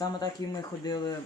Саме так і ми ходили е,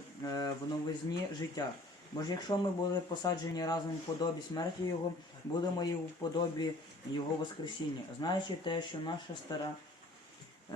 в новизні життя. Бо ж якщо ми були посаджені разом в подобі смерті Його, будемо і в подобі Його Воскресіння, знаючи те, що наша стара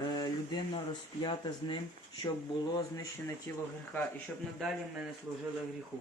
е, людина розп'ята з ним, щоб було знищене тіло гріха, і щоб надалі ми не служили гріху.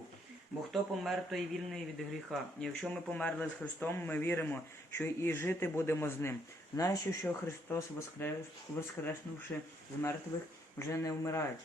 Бо хто помер, той вільний від гріха. Якщо ми померли з Христом, ми віримо, що і жити будемо з ним, знаючи, що Христос, воскрес, воскреснувши з мертвих, вже не вмирає.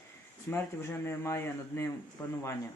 Смерть вже не має над ним панування.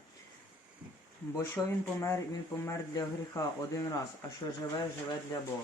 Бо що він помер, він помер для гріха один раз, а що живе, живе для Бога.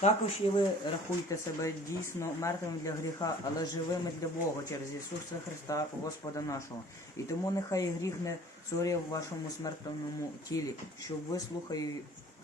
Також і ви рахуйте себе дійсно мертвими для гріха, але живими для Бога через Ісуса Христа, Господа нашого. І тому нехай гріх не цурє в вашому смертному тілі, щоб ви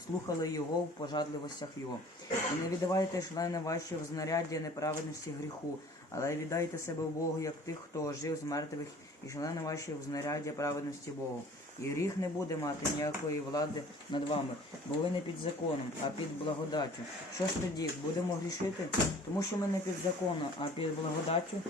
слухали Його в пожадливостях Його. І не віддавайте члени ваші в знаряддя неправедності гріху, але віддайте себе Богу, як тих, хто жив з мертвих, і члени ваші в знаряддя праведності Богу. І гріх не буде мати ніякої влади над вами, бо ви не під законом, а під благодаттю. Що ж тоді, будемо грішити? Тому що ми не під законом, а під благодаттю.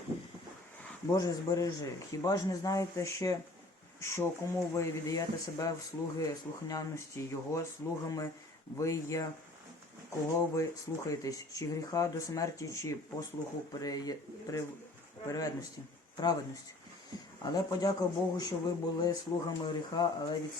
Боже, збережи. Хіба ж не знаєте ще, що кому ви віддаєте себе в слуги слухняності, його слугами ви є, кого ви слухаєтесь, чи гріха до смерті, чи послуху при, при, праведності. Але подяка Богу, що ви були слугами гріха, але від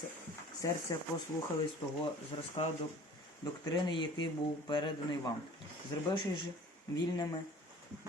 серця послухались того зразка док- доктрини, який був переданий вам. Зробивши ж вільними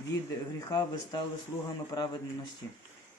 від гріха, ви стали слугами праведності.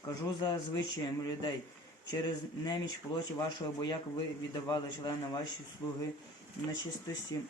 Кажу за звичаєм людей, через неміч плоті вашого, бо як ви віддавали члени ваші слуги на чистості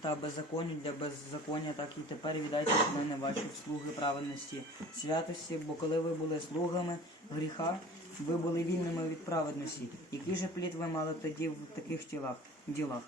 та беззаконню для беззаконня, так і тепер віддайте члени ваші слуги праведності, святості, бо коли ви були слугами гріха, ви були вільними від праведності. Який же плід ви мали тоді в таких тілах, ділах,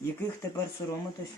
яких тепер соромитесь,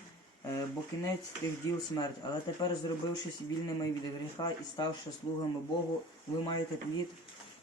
Е, бо кінець тих діл смерть, але тепер, зробившись вільними від гріха і ставши слугами Богу, ви маєте плід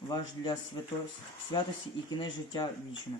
ваш для свято- святості і кінець життя вічне.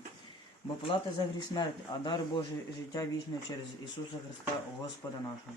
Бо плата за гріх смерть, а дар Божий життя вічне через Ісуса Христа, Господа нашого.